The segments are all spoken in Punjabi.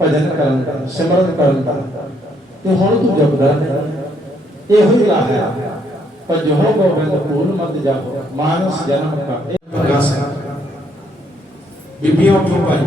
ਭਜਨ ਕਰਨ, ਸਿਮਰਨ ਕਰਨ। ਤੇ ਹੁਣ ਤੂੰ ਜਪਦਾ ਇਹੋ ਹੀ ਰਾਹ ਹੈ। ਪਰ ਜੋ ਗੋਬਿੰਦ, ਭੂਲ ਮਤ ਜਾਓ ਮਾਨਸ ਜਨਮ ਕਾ ਇਹ ਪ੍ਰਯਾਸ ਹੈ ਬੀਬੀਆਂ ਵੀ ਭਾਈ।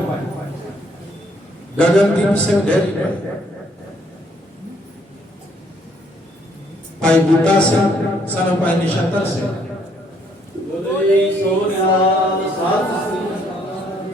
ਗਗਨਦੀਪ ਸਿੰਘ ਡੇਰੀ ਭਾਈ। ਬੂਟਾ ਸਿੰਘ, ਸਾਨੂੰ ਭਾਈ ਨਿਸ਼ਤਰ ਸਿੰਘ। ਬੋਲੇ ਸੋਨਿਆ ਸਤਿ ਸ੍ਰੀ ਅਕਾਲ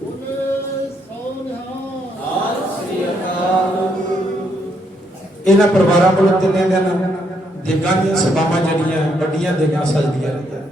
ਬੋਲੇ ਸੋਨਿਆ ਸਤਿ ਸ੍ਰੀ ਅਕਾਲ ਇਹਨਾਂ ਪਰਿਵਾਰਾਂ ਕੋਲ ਤਿੰਨੇ ਦਿਨ ਦੇਗਾਂ ਦੀਆਂ ਸਭਾਵਾਂ ਜਿਹੜੀਆਂ ਵੱਡੀਆਂ ਦੇਗਾਂ ਸਜਦੀਆਂ ਰਹੀਆਂ।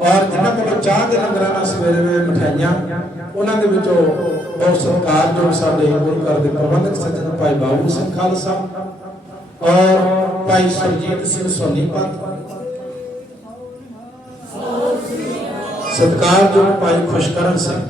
ਔਰ ਜਿਨ੍ਹਾਂ ਕੋਲ ਚਾਹ ਦੇ ਲੰਗਰਾਂ ਨਾਲ ਸਵੇਰੇ ਵੇਲੇ ਮਠਿਆਈਆਂ, ਉਹਨਾਂ ਦੇ ਵਿੱਚੋਂ ਬਹੁਤ ਸਤਿਕਾਰਯੋਗ ਸਾਡੇ ਗੁਰੂ ਘਰ ਦੇ ਪ੍ਰਬੰਧਕ ਸੱਜਣ ਭਾਈ ਬਾਬੂ ਸਿੰਘ ਖਾਲਸਾ ਔਰ ਭਾਈ ਸੁਰਜੀਤ ਸਿੰਘ ਸੋਨੀਪਤ ਸਤਿਕਾਰਯੋਗ ਭਾਈ ਖੁਸ਼ਕਰਨ ਸਿੰਘ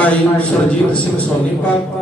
ਭਾਈ ਸਰਜੀਤ ਸਿੰਘ ਸੋਨੀਪਤ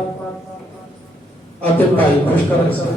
ਅਤੇ ਭਾਈ ਖੁਸ਼ਕਰਨ ਸਿੰਘ।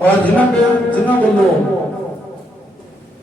ਔਰ ਜਿਨ੍ਹਾਂ ਕੋਲ ਜਿਨ੍ਹਾਂ ਵੱਲੋਂ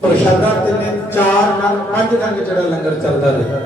ਪ੍ਰਸ਼ਾਦਾ ਤੇ ਨੇ ਚਾਰ ਨੰਗ, ਪੰਜ ਰੰਗ ਜਿਹੜਾ ਲੰਗਰ ਚੱਲਦਾ ਰਿਹਾ,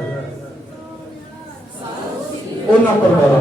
ਉਹਨਾਂ ਪਰਿਵਾਰਾਂ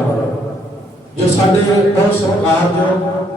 ਜੋ ਸਾਡੇ ਬਹੁਤ ਜੋ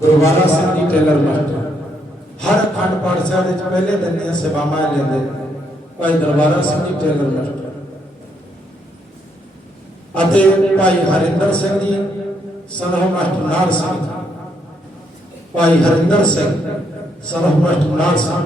ਗੁਰਵਾਰਾ ਸਿੰਘ ਜੀ ਟੇਲਰ ਮਾਸਟਰ ਹਰ ਅਖੰਡ ਪਾਠ ਸਾਹਿਬ ਪਹਿਲੇ ਦਿਨ ਦੀਆਂ ਸੇਵਾਵਾਂ ਲੈਂਦੇ। ਭਾਈ ਦਰਬਾਰਾ ਸਿੰਘ ਜੀ ਟੇਲਰ ਮਾਸਟਰ ਅਤੇ ਭਾਈ ਹਰਿੰਦਰ ਸਿੰਘ ਜੀ ਸਨਹ ਮਾਸਟਰ ਨਾਲ ਸਿੰਘ ਭਾਈ ਹਰਿੰਦਰ ਸਿੰਘ ਸਨਹ ਮਾਸਟਰ ਨਾਲ ਸਿੰਘ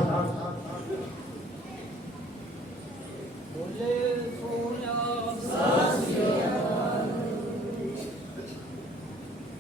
ਬੋਲੇ ਸੋਨਿਆ ਸਤਿ ਸ੍ਰੀ ਅਕਾਲ ਬੋਲੇ ਸੋਨਿਆ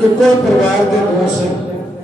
ਇੱਕੋ ਪਰਿਵਾਰ ਦੇ ਦੋ ਸਿੰਘ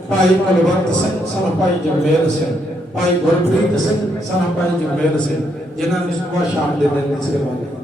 ਭਾਈ ਕੁਲਵੰਤ ਸਿੰਘ ਸਨ ਭਾਈ ਜਗਮੇਲ ਸਿੰਘ ਭਾਈ ਗੁਰਪ੍ਰੀਤ ਸਿੰਘ ਸਨ ਭਾਈ ਜਗਮੇਲ ਸਿੰਘ ਜਿਨ੍ਹਾਂ ਨੇ ਸਵੇਰ ਸ਼ਾਮ ਦੇ ਦਿਨ ਦੀ ਸੇਵਾ ਲਈ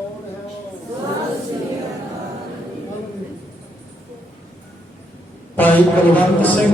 ਬੋਲੇ ਭਾਈ ਕੁਲਵੰਤ ਸਿੰਘ।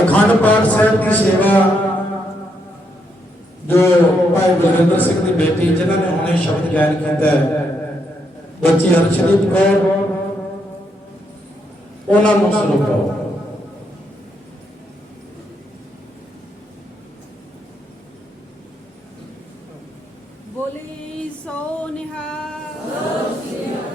ਅਖੰਡ ਪਾਠ ਸਾਹਿਬ ਦੀ ਸੇਵਾ ਜੋ ਭਾਈ ਬਲਵਿੰਦਰ ਸਿੰਘ ਦੀ ਬੇਟੀ, ਜਿਨ੍ਹਾਂ ਨੇ ਹੁਣੇ ਸ਼ਬਦ ਗਾਇਨ ਕੀਤਾ ਬੱਚੀ ਹਰਸ਼ਦੀਪ ਕੌਰ, ਉਹਨਾਂ ਨੂੰ ਸਰੂਪਾਓ ਬੋਲੀ ਸੋ ਨਿਹਾਲ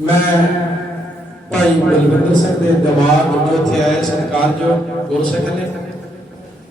ਮੈਂ ਭਾਈ ਬਲਵਿੰਦਰ ਸਿੰਘ ਦੇ ਦਿਮਾਗ ਜੋ ਆਏ ਸਰਕਾਰ ਜੋ ਗੁਰਸਿੱਖ ਨੇ।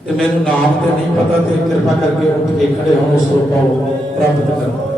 ਤੇ ਮੈਨੂੰ ਨਾਮ ਤੇ ਨਹੀਂ ਪਤਾ ਤੇ ਕਿਰਪਾ ਕਰਕੇ ਉੱਠ ਕੇ ਖੜੇ ਹੋਣ, ਉਸ ਤੋਂ ਪਾਓ ਪ੍ਰਾਪਤ ਕਰੋ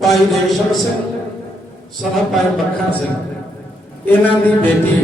ਭਾਈ ਰੇਸ਼ਮ ਸਿੰਘ ਸਨਾ ਭਾਈ ਮੱਖਣ ਸਿੰਘ, ਇਹਨਾਂ ਦੀ ਬੇਟੀ।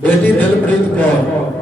ਬੇਟੀ ਦਿਲਪ੍ਰੀਤ ਕੌਰ।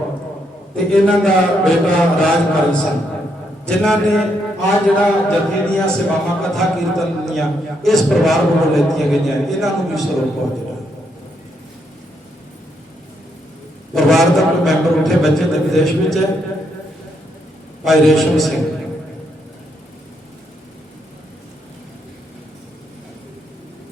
ਤੇ ਇਹਨਾਂ ਦਾ ਬੇਟਾ ਰਾਜਕਰਨ ਸਿੰਘ ਜਿਨ੍ਹਾਂ ਨੇ ਆ ਜਿਹੜਾ ਜਥੇ ਦੀਆਂ ਸੇਵਾਵਾਂ, ਕਥਾ ਕੀਰਤਨ ਦੀਆਂ ਇਸ ਪਰਿਵਾਰ ਵੱਲੋਂ ਲੈਤੀਆਂ ਗਈਆਂ, ਇਹਨਾਂ ਨੂੰ ਵੀ ਸਰੋਪ ਪਹੁੰਚਣਾ ਪਰਿਵਾਰ ਦਾ ਕੋਈ ਮੈਂਬਰ ਉੱਠੇ ਬੱਚੇ ਦੇ ਵਿਦੇਸ਼ ਵਿੱਚ ਹੈ? ਭਾਈ ਰੇਸ਼ਮ ਸਿੰਘ।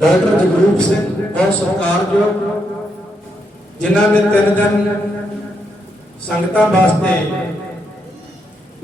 ਡਾਕਟਰ ਜਗਰੂਪ ਸਿੰਘ ਬਹੁਤ ਸਤਿਕਾਰਯੋਗ ਜਿਨ੍ਹਾਂ ਨੇ ਤਿੰਨ ਦਿਨ ਸੰਗਤਾਂ ਵਾਸਤੇ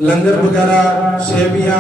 ਲੰਗਰ ਵਗੈਰਾ, ਸੇਵੀਆਂ,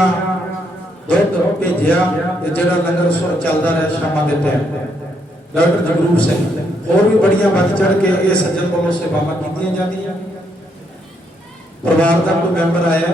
ਦੁੱਧ ਭੇਜਿਆ ਤੇ ਜਿਹੜਾ ਲੰਗਰ ਸੋ ਚੱਲਦਾ ਰਿਹਾ ਸ਼ਾਮਾਂ ਦੇ ਟਾਈਮ ਡਾਕਟਰ ਜਗਰੂਪ ਸਿੰਘ, ਹੋਰ ਵੀ ਬੜੀਆਂ ਵੱਧ ਚੜ ਕੇ ਇਹ ਸੱਜਣ ਵੱਲੋਂ ਸੇਵਾਵਾਂ ਕੀਤੀਆਂ ਜਾਂਦੀਆਂ। ਪਰਿਵਾਰ ਦਾ ਕੋਈ ਮੈਂਬਰ ਆਇਆ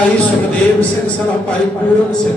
ਭਾਈ ਸੁਖਦੇਵ ਸਿੰਘ ਸਨ, ਭਾਈ ਪੂਰਨ ਸਿੰਘ।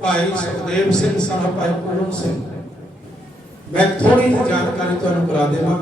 ਭਾਈ ਸੁਖਦੇਵ ਸਿੰਘ ਸਨ, ਭਾਈ ਪੂਰਨ ਸਿੰਘ। ਮੈਂ ਥੋੜੀ ਜਿਹੀ ਜਾਣਕਾਰੀ ਤੁਹਾਨੂੰ ਕਰਾ ਦੇਵਾਂ।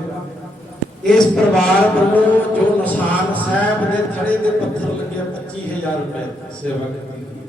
ਇਸ ਪਰਿਵਾਰ ਵੱਲੋਂ ਜੋ ਨਿਸ਼ਾਨ ਸਾਹਿਬ ਦੇ ਥੜੇ ਦੇ ਪੱਥਰ ਲੱਗਿਆ 25000 ਰੁਪਏ ਸੇਵਾ ਕੀਤੀ। ਗਈ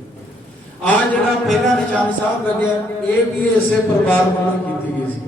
ਆ ਜਿਹੜਾ ਪਹਿਲਾ ਨਿਸ਼ਾਨ ਸਾਹਿਬ ਲੱਗਿਆ, ਇਹ ਵੀ ਇਸੇ ਪਰਿਵਾਰ ਵੱਲੋਂ ਕੀਤੀ ਗਈ ਸੀ।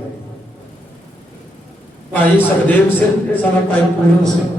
ਭਾਈ ਸੁਖਦੇਵ ਸਿੰਘ ਸਾਡਾ ਭਾਈ ਪੂਰਨ ਸਿੰਘ।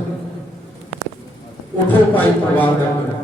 ਉਠੋ ਭਾਈ ਪਰਿਵਾਰ ਦਾ ਮੈਂਬਰ।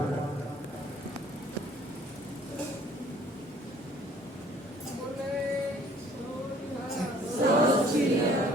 ਬੋਲੇ ਸੋ ਨਿਹਾਲ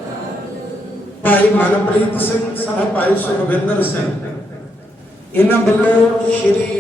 ਭਾਈ ਮਨਪ੍ਰੀਤ ਸਿੰਘ, ਸਾਡਾ ਭਾਈ ਸੁਖਵਿੰਦਰ ਸਿੰਘ। ਇਹਨਾਂ ਵੱਲੋਂ ਸ਼੍ਰੀ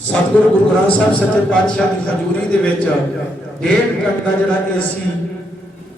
ਸਤਿਗੁਰੂ ਗੁਰੂ ਗ੍ਰੰਥ ਸਾਹਿਬ ਸੱਚੇ ਪਾਤਸ਼ਾਹ ਦੀ ਹਜ਼ੂਰੀ ਦੇ ਵਿੱਚ ਡੇਢ ਟਨ ਦਾ ਜਿਹੜਾ ਏਸੀ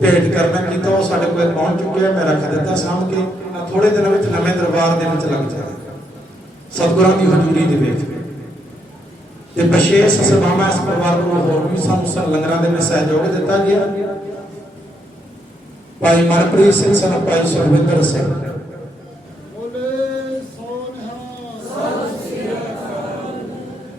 ਭੇਟ ਕਰਨਾ ਕੀਤਾ, ਉਹ ਸਾਡੇ ਕੋਲ ਪਹੁੰਚ ਚੁੱਕਿਆ, ਮੈਂ ਰੱਖ ਦਿੱਤਾ ਸਾਂਭ ਕੇ ਆ ਥੋੜੇ ਦਿਨਾਂ ਵਿੱਚ ਨਵੇਂ ਦਰਬਾਰ ਦੇ ਵਿੱਚ ਲੱਗ ਜਾਣਾ। ਸਤਿਗੁਰਾਂ ਦੀ ਹਜ਼ੂਰੀ ਦੇ ਵਿੱਚ। ਤੇ ਵਿਸ਼ੇਸ਼ ਸੇਵਾਵਾਂ ਇਸ ਪਰਿਵਾਰ ਨੂੰ ਹੋਰ ਵੀ ਸਾਨੂੰ ਲੰਗਰਾਂ ਦੇ ਵਿੱਚ ਸਹਿਯੋਗ ਦਿੱਤਾ ਗਿਆ। ਭਾਈ ਮਨਪ੍ਰੀਤ ਸਿੰਘ ਸਨ, ਭਾਈ ਸੁਖਵਿੰਦਰ ਸਿੰਘ।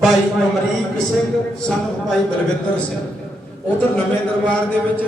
ਭਾਈ ਅਮਰੀਕ ਸਿੰਘ ਸਨ, ਭਾਈ ਬਲਵਿੰਦਰ ਸਿੰਘ। ਉਧਰ ਨਵੇਂ ਦਰਬਾਰ ਦੇ ਵਿੱਚ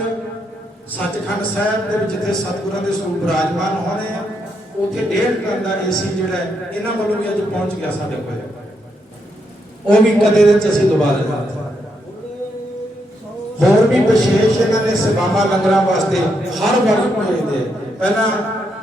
ਸੱਚਖੰਡ ਸਾਹਿਬ ਦੇ ਵਿੱਚ ਜਿੱਥੇ ਸਤਿਗੁਰਾਂ ਦੇ ਸਰੂਪ ਵਿਰਾਜਮਾਨ ਹੋਣੇ ਆ, ਉੱਥੇ ਡੇਢ ਟਨ ਦਾ ਏਸੀ ਜਿਹੜਾ ਇਹਨਾਂ ਵੱਲੋਂ ਵੀ ਅੱਜ ਪਹੁੰਚ ਗਿਆ ਸਾਡੇ ਕੋਲ। ਉਹ ਵੀ ਕਦੇ ਦੇ ਵਿੱਚ ਅਸੀਂ ਦੁਬਾਰਾ ਦਿੱਤਾ ਹੋਰ ਵੀ ਵਿਸ਼ੇਸ਼ ਇਹਨਾਂ ਨੇ ਸੇਵਾਵਾਂ ਲੰਗਰਾਂ ਵਾਸਤੇ ਹਰ ਵਾਰੀ ਭੇਜਦੇ ਪਹਿਲਾਂ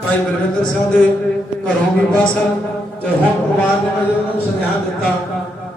ਭਾਈ ਬਲਵਿੰਦਰ ਸਿੰਘ ਦੇ ਘਰੋਂ ਵੀ ਬਾਸਨ ਤੇ ਹੁਣ ਪਰਿਵਾਰ ਨੇ ਜਦੋਂ ਉਹਨੂੰ ਸੁਨੇਹਾ ਦਿੱਤਾ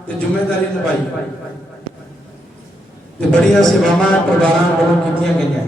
ਤੇ ਜ਼ਿੰਮੇਵਾਰੀ ਨਿਭਾਈ। ਤੇ ਬੜੀਆਂ ਸੇਵਾਵਾਂ ਪਰਿਵਾਰਾਂ ਵੱਲੋਂ ਕੀਤੀਆਂ ਗਈਆਂ।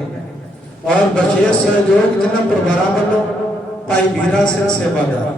ਔਰ ਵਿਸ਼ੇਸ਼ ਸਹਿਯੋਗ ਜਿਨ੍ਹਾਂ ਪਰਿਵਾਰਾਂ ਵੱਲੋਂ ਭਾਈ ਵੀਰਾ ਸਿੰਘ ਸੇਵਾਦਾਰ।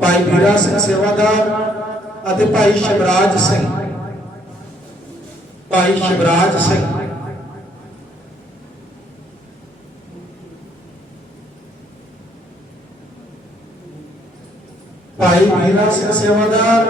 ਭਾਈ ਵੀਰਾ ਸਿੰਘ ਸੇਵਾਦਾਰ ਅਤੇ ਭਾਈ ਸ਼ਿਵਰਾਜ ਸਿੰਘ ਭਾਈ ਸ਼ਿਵਰਾਜ ਸਿੰਘ ਭਾਈ ਵੀਰਾ ਸਿੰਘ ਸੇਵਾਦਾਰ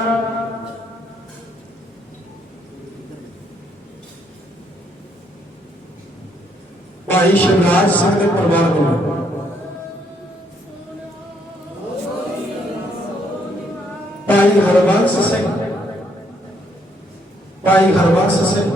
ਭਾਈ ਸ਼ਿਵਰਾਜ ਸਿੰਘ ਦੇ ਪਰਿਵਾਰ ਵੱਲੋਂ ਭਾਈ ਹਰਬੰਸ ਸਿੰਘ ਭਾਈ ਹਰਬੰਸ ਸਿੰਘ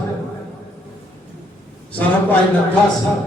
ਸਾਰਾ ਭਾਈ ਲੱਖਾ ਸਿੰਘ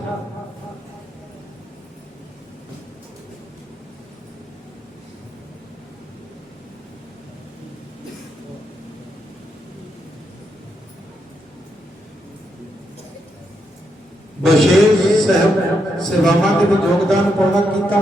ਵਿਸ਼ੇਸ਼ ਸਹਿਬ ਸੇਵਾਵਾਂ ਦੇ ਵਿੱਚ ਯੋਗਦਾਨ ਪਾਉਣਾ ਕੀਤਾ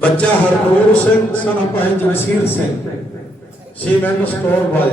ਬੱਚਾ ਹਰਨੂਰ ਸਿੰਘ ਸਨ ਭਾਈ ਜਗਸੀਰ ਸਿੰਘ ਸੀਮੈਂਟ ਸਟੋਰ ਵਾਲੇ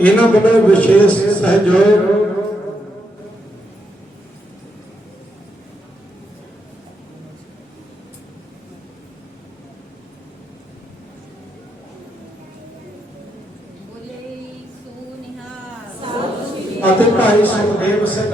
ਇਹਨਾਂ ਵੱਲੋਂ ਵਿਸ਼ੇਸ਼ ਸਹਿਯੋਗ ਅਤੇ ਭਾਈ ਸੁਖਦੇਵ ਸਿੰਘ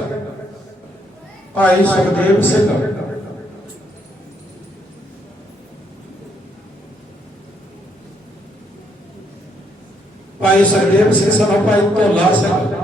ਭਾਈ ਸੁਖਦੇਵ ਸਿੰਘ ਭਾਈ ਸੁਖਦੇਵ ਸਿੰਘ ਸਨ ਭਾਈ ਢੋਲਾ ਸਿੰਘ।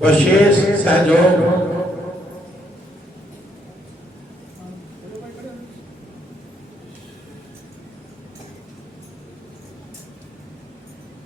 ਵਿਸ਼ੇਸ਼ ਸਹਿਯੋਗ।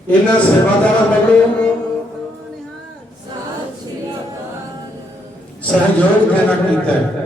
ਇਹਨਾਂ ਸੇਵਾਦਾਰਾਂ ਵੱਲੋਂ ਸਹਿਯੋਗ ਦੇਣਾ ਕੀਤਾ ਹੈ।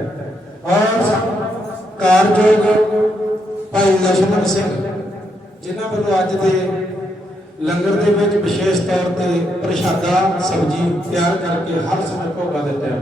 ਲੰਗਰ ਦੇ ਵਿੱਚ ਵਿਸ਼ੇਸ਼ ਤੌਰ ਤੇ ਪ੍ਰਸ਼ਾਦਾ ਸਬਜੀ ਤਿਆਰ ਕਰਕੇ ਹਰ ਸਮੇਂ ਭੋਗਾ ਦਿੱਤਾ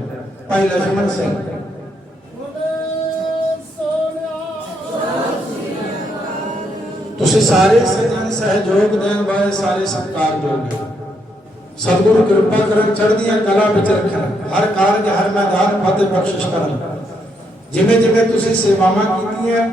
ਭਾਈ ਲਖਮਨ ਸਿੰਘ ਤੁਸੀਂ ਸਾਰੇ ਸਜਣ ਸਹਿਯੋਗ ਦੇਣ ਵਾਲੇ ਸਾਰੇ ਸਤਿਕਾਰਯੋਗ ਹੋ ਸਤਿਗੁਰੂ ਕਿਰਪਾ ਕਰਨ ਚੜ੍ਹਦੀਆਂ ਕਲਾ ਵਿੱਚ ਰੱਖਣ ਹਰ ਕਾਰਜ ਹਰ ਮੈਦਾਨ ਫਤਿਹ ਬਖਸ਼ਿਸ਼ ਕਰਨ ਜਿਵੇਂ ਜਿਵੇਂ ਤੁਸੀਂ ਸੇਵਾਵਾਂ ਕੀਤੀਆਂ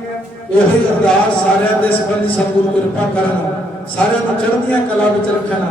ਉਹੀ ਅਰਦਾਸ ਸਾਰਿਆਂ ਦੇ ਸੰਬੰਧੀ ਸਤਿਗੁਰੂ ਕਿਰਪਾ ਕਰਨ ਸਾਰਿਆਂ ਨੂੰ ਚੜ੍ਹਦੀਆਂ ਕਲਾ ਵਿੱਚ ਰੱਖਣ,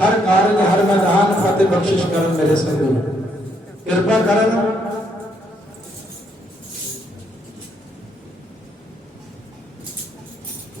ਹਰ ਕਾਰਜ, ਹਰ ਮੈਦਾਨ ਫਤਿਹ ਬਖਸ਼ਿਸ਼ ਕਰਨ ਮੇਰੇ ਸਤਿਗੁਰੂ ਕਿਰਪਾ ਕਰਨ।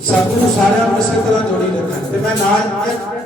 ਸਤਿਗੁਰੂ ਸਾਰਿਆਂ ਨੂੰ ਇਸੇ ਤਰ੍ਹਾਂ ਜੋੜੀ ਰੱਖਣ। ਤੇ ਮੈਂ ਨਾਲ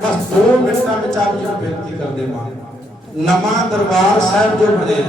ਬਸ 2 ਮਿੰਟਾਂ ਵਿੱਚ ਆਪ ਜੀ ਨੂੰ ਬੇਨਤੀ ਕਰਦੇ ਮਾਂ ਨਵਾਂ ਦਰਬਾਰ ਸਾਹਿਬ ਜੋ ਬਣਿਆ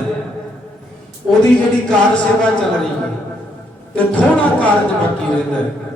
ਉਹਦੀ ਜਿਹੜੀ ਕਾਰ ਸੇਵਾ ਚੱਲ ਰਹੀ ਹੈ, ਤੇ ਥੋੜਾ ਕਾਰਜ ਬਾਕੀ ਰਹਿੰਦਾ ਹੈ।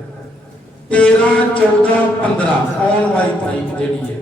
13 14 15 ਆਉਣ ਵਾਲੀ ਤਰੀਕ ਜਿਹੜੀ ਹੈ।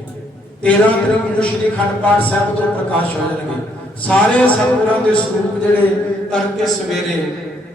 13 ਤਰੀਕ ਨੂੰ ਸ਼੍ਰੀ ਅਖੰਡ ਪਾਠ ਸਾਹਿਬ ਤੋਂ ਪ੍ਰਕਾਸ਼ ਹੋ ਜਾਣਗੇ। ਸਾਰੇ ਸਤਿਗੁਰਾਂ ਦੇ ਸਰੂਪ ਜਿਹੜੇ ਤੜਕੇ ਸਵੇਰੇ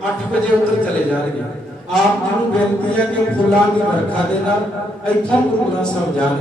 8 ਵਜੇ ਉੱਤਰ ਚਲੇ ਜਾਣਗੇ। ਆਪ ਜੀ ਨੂੰ ਬੇਨਤੀ ਹੈ ਕਿ ਫੁੱਲਾਂ ਦੀ ਵਰਖਾ ਦੇ ਨਾਲ ਇੱਥੋਂ ਗੁਰੂ ਗ੍ਰੰਥ ਸਾਹਿਬ ਜਾਣ।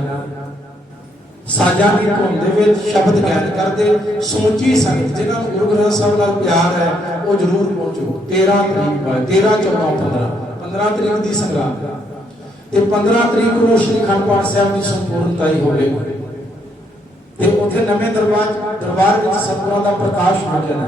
ਸਾਜਾਂ ਦੀ ਧੁਨ ਦੇ ਸ਼ਬਦ ਗਾਇਨ ਕਰਦੇ, ਸਮੁੱਚੀ ਸੰਗਤ ਜਿਹਨਾਂ ਨੂੰ ਗੁਰੂ ਗ੍ਰੰਥ ਸਾਹਿਬ ਨਾਲ ਪਿਆਰ ਹੈ, ਉਹ ਜ਼ਰੂਰ ਪਹੁੰਚੋ। 13 ਤਰੀਕ ਨੂੰ 13 14 15 15 ਤਰੀਕ ਦੀ ਸੰਗਰਾਂਦ। ਤੇ 15 ਤਰੀਕ ਨੂੰ ਸ਼੍ਰੀ ਅਖੰਡ ਪਾਠ ਸਾਹਿਬ ਦੀ ਸੰਪੂਰਨਤਾ ਹੋਵੇਗੀ ਤੇ ਉੱਥੇ ਨਵੇਂ ਦਰਬਾਰ ਦਰਬਾਰ ਵਿੱਚ ਸਤਿਗੁਰਾਂ ਦਾ ਪ੍ਰਕਾਸ਼ ਹੋ ਜਾਣਾ।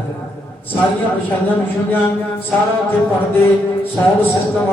ਸਾਰੀਆਂ ਵਿਸ਼ਾਈਆਂ ਵਿਸ਼ਈਆਂ ਸਾਰਾ ਉੱਥੇ ਪਰਦੇ ਸਾਊਂਡ ਸਿਸਟਮ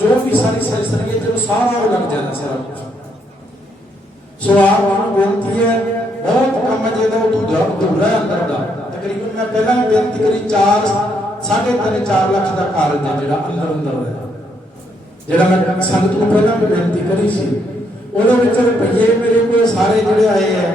ਜੋ ਵੀ ਸਾਰੀ ਸੈਂਸਰੀ ਤੇ ਸਾਰਾ ਉਹ ਲੱਗ ਜਾਣਾ ਸਾਰਾ ਕੁਝ ਸੋ ਆਪ ਨੂੰ ਬੇਨਤੀ ਹੈ, ਬਹੁਤ ਕੰਮ ਜਿਹਦਾ ਉਹ ਦੂਰਾ ਦੂਰਾ ਅੰਦਰ ਦਾ। ਤਕਰੀਬਨ ਮੈਂ ਪਹਿਲਾਂ ਵੀ ਬੇਨਤੀ ਕਰੀ 4 3.5 4 ਲੱਖ ਦਾ ਕਾਰਜ ਹੈ ਜਿਹੜਾ ਅੰਦਰ ਅੰਦਰ ਹੈ ਜਿਹੜਾ ਮੈਂ ਸੰਗਤ ਨੂੰ ਪਹਿਲਾਂ ਵੀ ਬੇਨਤੀ ਕਰੀ ਸੀ, ਉਹਦੇ ਵਿੱਚ ਰੁਪਈਏ ਮੇਰੇ ਕੋਲ ਸਾਰੇ ਜਿਹੜੇ ਆਏ ਆ,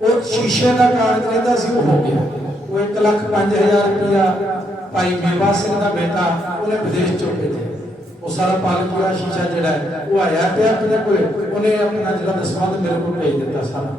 ਉਹ ਸ਼ੀਸ਼ੇ ਦਾ ਕਾਰਜ ਰਹਿੰਦਾ ਸੀ, ਉਹ ਹੋ ਗਿਆ। ਉਹ 1 ਲੱਖ 5000 ਰੁਪਇਆ ਭਾਈ ਮੇਵਾ ਸਿੰਘ ਦਾ ਬੇਟਾ ਉਹਨੇ ਵਿਦੇਸ਼ ਚੋਂ ਭੇਜਿਆ। ਉਹ ਸਾਰਾ ਪਾਲਕੂੜਾ ਸ਼ੀਸ਼ਾ ਜਿਹੜਾ ਉਹ ਆਇਆ ਪਿਆ ਆਪਣੇ ਕੋਲ, ਉਹਨੇ ਆਪਣਾ ਜਿਹੜਾ ਦਸਵੰਧ ਮੇਰੇ ਕੋਲ ਭੇਜ ਦਿੱਤਾ ਸਾਰਾ।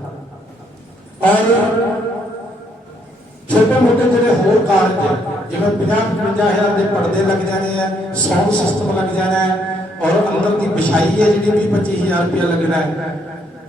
ਔਰ ਛੋਟੇ ਮੋਟੇ ਜਿਹੜੇ ਹੋਰ ਕਾਰਜ ਹੈ ਜਿਵੇਂ 50 50000 ਦੇ ਪਰਦੇ ਲੱਗ ਜਾਣੇ ਆ ਸਾਊਂਡ ਸਿਸਟਮ ਲੱਗ ਜਾਣਾ ਹੈ, ਔਰ ਅੰਦਰ ਦੀ ਵਿਛਾਈ ਹੈ ਜਿਹੜੀ 20 25000 ਰੁਪਇਆ ਲੱਗਣਾ ਹੈ।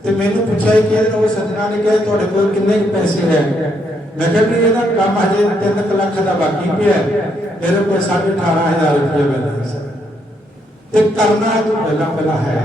ਤੇ ਮੈਨੂੰ ਪੁੱਛਿਆ ਕਿ ਉਹ ਸੱਜਣਾ ਨੇ ਕਿਹਾ, ਤੁਹਾਡੇ ਕੋਲ ਕਿੰਨੇ ਕੁ ਪੈਸੇ ਹੈ? ਮੈਂ ਕਿਹਾ ਵੀ ਇਹਦਾ ਕੰਮ ਹਜੇ 3 ਲੱਖ ਦਾ ਬਾਕੀ ਪਿਆ ਹੈ। ਇਹਦੇ ਕੋਲ 18500 ਰੁਪਏ ਬੈਲੈਂਸ ਤੇ ਕਰਨਾ ਤੋਂ ਪਹਿਲਾਂ ਪਹਿਲਾਂ ਹੈ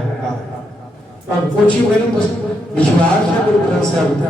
ਪਰ ਪੁੱਛੀ ਮੈਨੂੰ ਵਿਸ਼ਵਾਸ ਹੈ ਗੁਰੂ ਗ੍ਰੰਥ ਸਾਹਿਬ ਦਾ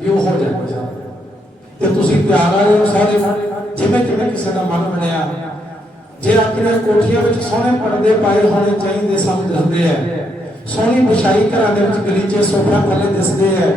ਵੀ ਉਹ ਹੋ ਜਾਣਾ ਤੇ ਤੁਸੀਂ ਪਿਆਰ ਆਏ ਹੋ ਸਾਰੇ। ਜਿਵੇਂ ਜਿਵੇਂ ਕਿਸੇ ਦਾ ਮਨ ਬਣਿਆ। ਜੇ ਆਪਣੀਆਂ ਕੋਠੀਆਂ ਵਿੱਚ ਸੋਹਣੇ ਪਰਦੇ ਪਾਏ ਹੋਣੇ ਚਾਹੀਦੇ ਸਮਝ ਦਿੰਦੇ ਆ। ਸੋਹਣੀ ਵਿਛਾਈ ਘਰਾਂ ਦੇ ਵਿੱਚ ਗਲੀਚੇ ਸੋਫਾ ਥੱਲੇ ਦਿਸਦੇ ਆ।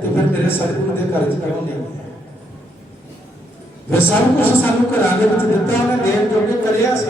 ਤੇ ਫਿਰ ਮੇਰੇ ਸਤਿਗੁਰੂ ਦੇ ਘਰ 'ਚ ਕਿਉਂ ਨਹੀਂ ਫਿਰ ਸਭ ਕੁਝ ਸਾਨੂੰ ਘਰਾਂ ਦੇ ਵਿੱਚ ਦਿੱਤਾ, ਉਹਨੇ ਦੇਣ ਜੋਗੇ ਕਰਿਆ ਸੀ।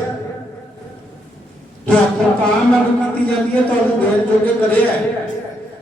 ਤੁਹਾਨੂੰ ਤਾਂ ਮੰਗ ਕੀਤੀ ਜਾਂਦੀ ਹੈ, ਤੁਹਾਨੂੰ ਦੇਣ ਜੋਗੇ ਕਰਿਆ। ਹੈ।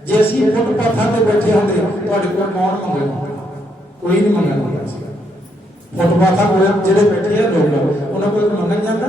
ਜੇ ਅਸੀਂ ਫੁੱਟਪਾਥਾਂ ਤੇ ਬੈਠੇ ਹੁੰਦੇ, ਤੁਹਾਡੇ ਕੋਲ ਕੌਣ ਮੰਗੇਗਾ? ਕੋਈ ਨਹੀਂ ਮੰਗਦਾ ਸੀ ਫੁੱਟਪਾਥਾਂ ਕੋਲ ਜਿਹੜੇ ਬੈਠੇ ਆ, ਲੋਕ ਉਹਨਾਂ ਕੋਲ ਮੰਗਣ ਜਾਂਦਾ?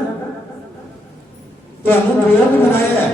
ਤੁਹਾਨੂੰ ਜੋਗ ਬਣਾਇਆ ਹੈ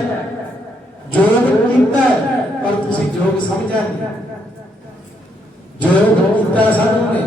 ਜੋਗ ਕੀਤਾ ਹੈ, ਪਰ ਤੁਸੀਂ ਜੋਗ ਸਮਝਿਆ ਨਹੀਂ। ਜੋਗ ਕੀਤਾ ਹੈ ਸਾਨੂੰ ਨੇ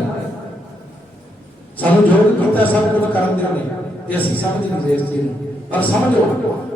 ਸਾਨੂੰ ਜੋਗ ਕੀਤਾ ਸਭ ਕੁਝ ਕਰਨ ਦੇ ਨੇ ਤੇ ਅਸੀਂ ਸਮਝ ਨਹੀਂ ਰਹੇ ਇਸ ਚੀਜ਼ ਨੂੰ। ਪਰ ਸਮਝੋ,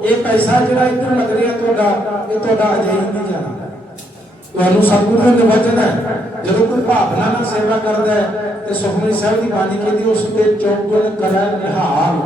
ਇਹ ਪੈਸਾ ਜਿਹੜਾ ਇੱਧਰ ਲੱਗ ਰਿਹਾ, ਤੁਹਾਡਾ, ਇਹ ਤੁਹਾਡਾ ਅਜੇ ਹੀ ਨਹੀਂ ਜਾਣਾ। ਤੁਹਾਨੂੰ ਸਤਿਗੁਰੂ ਦੇ ਵਚਨ ਹੈ। ਜਦੋਂ ਕੋਈ ਭਾਵਨਾ ਨਾਲ ਸੇਵਾ ਕਰਦਾ ਹੈ, ਤੇ ਸੁਖਮਨੀ ਸਾਹਿਬ ਦੀ ਬਾਣੀ ਕਹਿੰਦੀ, ਉਸ ਤੇ ਚੌਗਣ ਕਰੈ ਨਿਹਾਲ।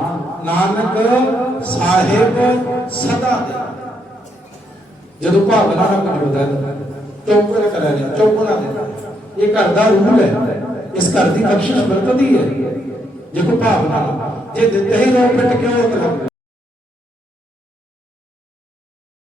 ਨਾਨਕ ਸਾਹਿਬ ਸਦਾ ਦੇ। ਜਦੋਂ ਭਾਵਨਾ ਨਾਲ ਕੰਮ ਹੁੰਦਾ ਹੈ ਚੌਗਣ ਕਰੈ ਨਿਹਾਲ ਚੌਗਣਾ ਦੇ ਇਹ ਘਰ ਦਾ ਰੂਲ ਹੈ। ਇਸ ਘਰ ਦੀ ਬਖਸ਼ਿਸ਼ ਵਰਤਦੀ ਹੈ। ਜੇ ਕੋਈ ਭਾਵਨਾ ਜੇ ਦਿੱਤੇ ਹੀ ਰੋ ਪਿੱਟ ਕਿਉਂ ਉਤਰ